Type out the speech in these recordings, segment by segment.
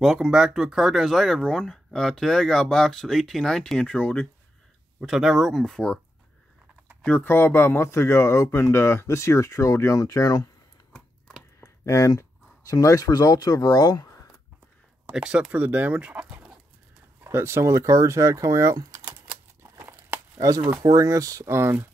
Welcome back to a Card Night, everyone. Uh, today I got a box of 1819 Trilogy, which I've never opened before. If you recall, about a month ago, I opened uh, this year's Trilogy on the channel. And some nice results overall, except for the damage that some of the cards had coming out. As of recording this on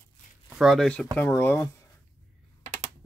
Friday, September 11th,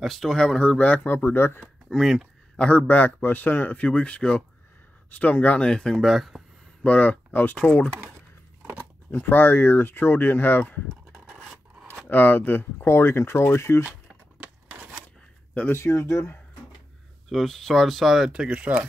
I still haven't heard back from Upper Deck. I mean, I heard back, but I sent it a few weeks ago. Still haven't gotten anything back. But uh, I was told in prior years, Trill didn't have uh, the quality control issues that this year's did. So, so I decided I'd take a shot.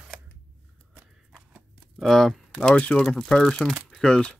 Uh, obviously looking for Pettersson because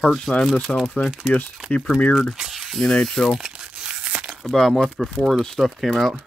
Hart's not in this, I don't think. He, just, he premiered in the NHL about a month before the stuff came out.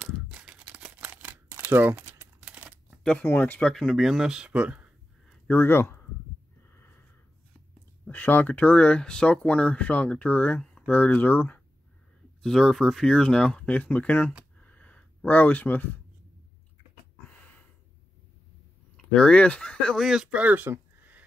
So, definitely won't expect him to be in this, but here we go. Sean Couturier, Selke winner Sean Couturier, very deserved. Deserved for a few years now. Nathan MacKinnon, Reilly Smith. There he is, Elias Pettersson.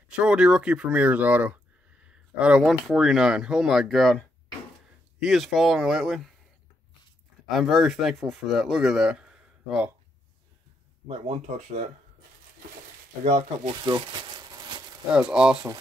Trilogy Rookie Premieres auto. Out of 149. Oh my god. He is falling lately. I'm very thankful for that. Look at that. Oh. Might one touch that. I got a couple still. That is awesome.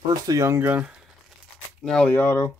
First the young gun. Now the auto.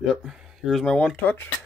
Yep. Here's my one touch.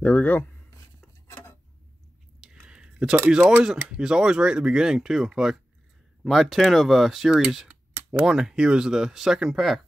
There we go. It's he's always he's always right at the beginning too. Like my ten of uh series one, he was the second pack.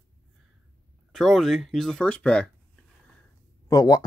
Trilogy, he's the first pack. But what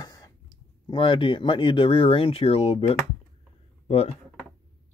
might might need to rearrange here a little bit. But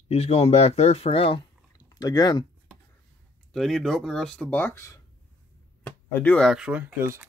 he's going back there for now. Again, do I need to open the rest of the box? I do actually, because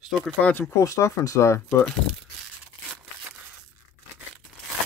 still could find some cool stuff inside, but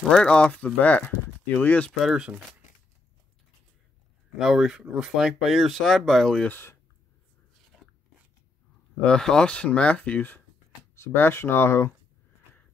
right off the bat, Elias Pettersson. Now we're, we're flanked by either side by Elias. Uh, Auston Matthews, Sebastian Aho,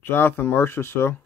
Jonathan Marchessault,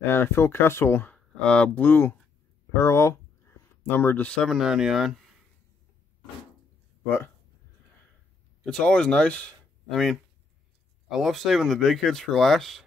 and Phil Kessel, uh, blue parallel, numbered to 799. But it's always nice. I mean, I love saving the big hits for last.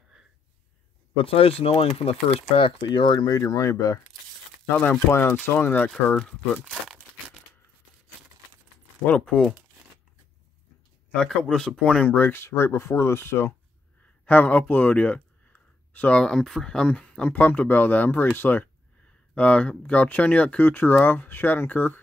But it's nice knowing from the first pack that you already made your money back. Not that I'm planning on selling that card, but what a pull. Had a couple disappointing breaks right before this, so haven't uploaded yet. So I'm I'm I'm pumped about that. I'm pretty psyched. Uh, Galchenyuk, Kucherov, Shattenkirk,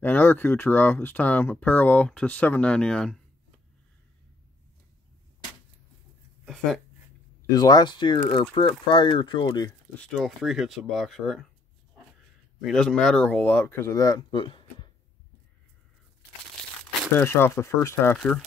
and other Kucherov. This time a parallel to 7.99. I think his last year or prior year trilogy is still three hits a box, right? I mean, it doesn't matter a whole lot because of that, but finish off the first half here.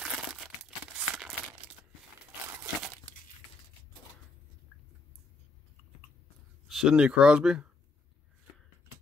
Sidney Crosby,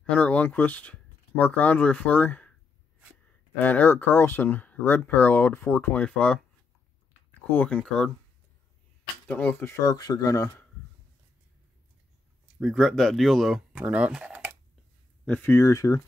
Henrik Lundqvist, Marc-Andre Fleury, and Erik Karlsson, red parallel to 425. Cool looking card. Don't know if the Sharks are going to regret that deal, though, or not. A few years here.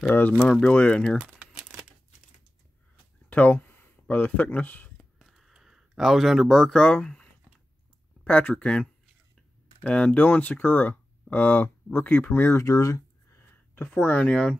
There's memorabilia in here. Tell by the thickness. Aleksander Barkov, Patrick Kane, and Dylan Sikura, uh, rookie premieres jersey to 4.99.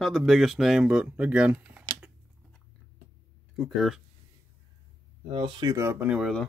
Not the biggest name, but again, who cares? I'll see that anyway, though.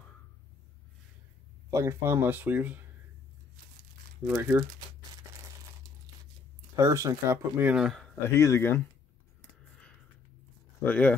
If I can find my sleeves. Right here. Harrison kind of put me in a, a haze again. But yeah.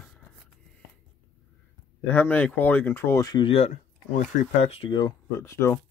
They haven't any quality control issues yet. Only three packs to go, but still.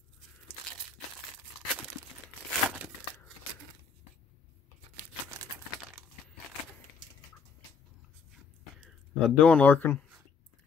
Uh, Dylan Larkin,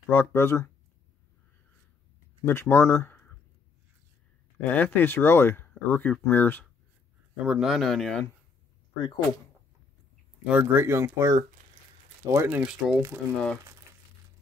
Brock Boeser, Mitch Marner, and Anthony Cirelli, a rookie premieres, number 999. Pretty cool. Another great young player. The Lightning stole in the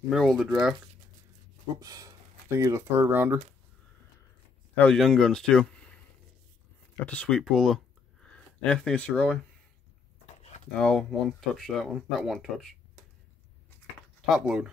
middle of the draft. Oops. I think he was a third rounder. That was Young Guns too. That's a sweet pull Anthony Cirelli. No, one touch that one. Not one touch. Top load.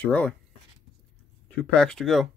Cirelli. Two packs to go.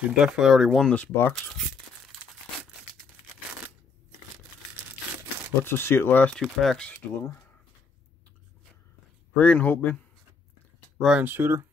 You definitely already won this box. Let's just see it last two packs deliver. Braden Holtby, Ryan Suter,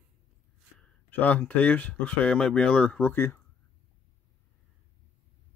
Jonathan Toews. Looks like it might be another rookie.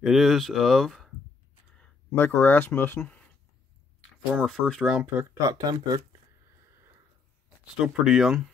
It is of Michael Rasmussen, former first round pick, top 10 pick. Still pretty young.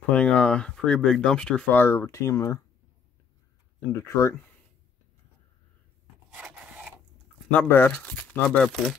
Playing a pretty big dumpster fire of a team there in Detroit. Not bad. Not bad pool.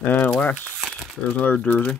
And last, there's another jersey.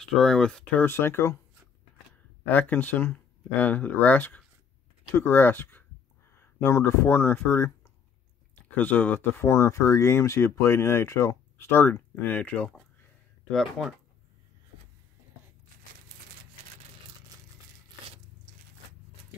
Starting with Tarasenko, Atkinson, and Rask. Tuukka Rask, number to 430 because of the 430 games he had played in NHL. Started in NHL to that point.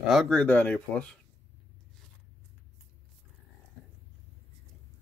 I'll grade that A plus.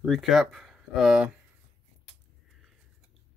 Recap: uh,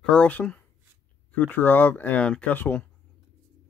Karlsson, Kucherov, and Kessel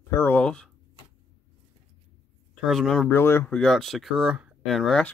parallels. In terms of memorabilia, we got Sikura and Rask.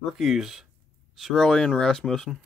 Rookies: Cirelli and Rasmussen.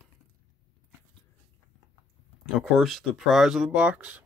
Of course, the prize of the box,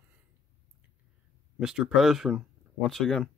Mr. Pettersson, once again.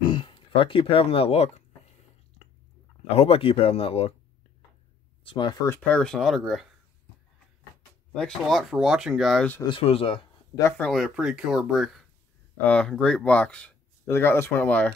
if I keep having that luck, I hope I keep having that luck. It's my first Pettersson autograph. Thanks a lot for watching, guys. This was a definitely a pretty killer break. Uh, great box. I got this one at my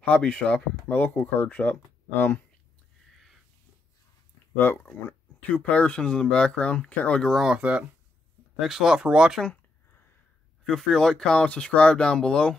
hobby shop, my local card shop. Um, but two Petterssons in the background. Can't really go wrong with that. Thanks a lot for watching. Feel free to like, comment, subscribe down below.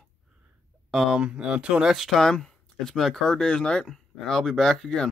Um, until next time, it's been a Card Days night, and I'll be back again.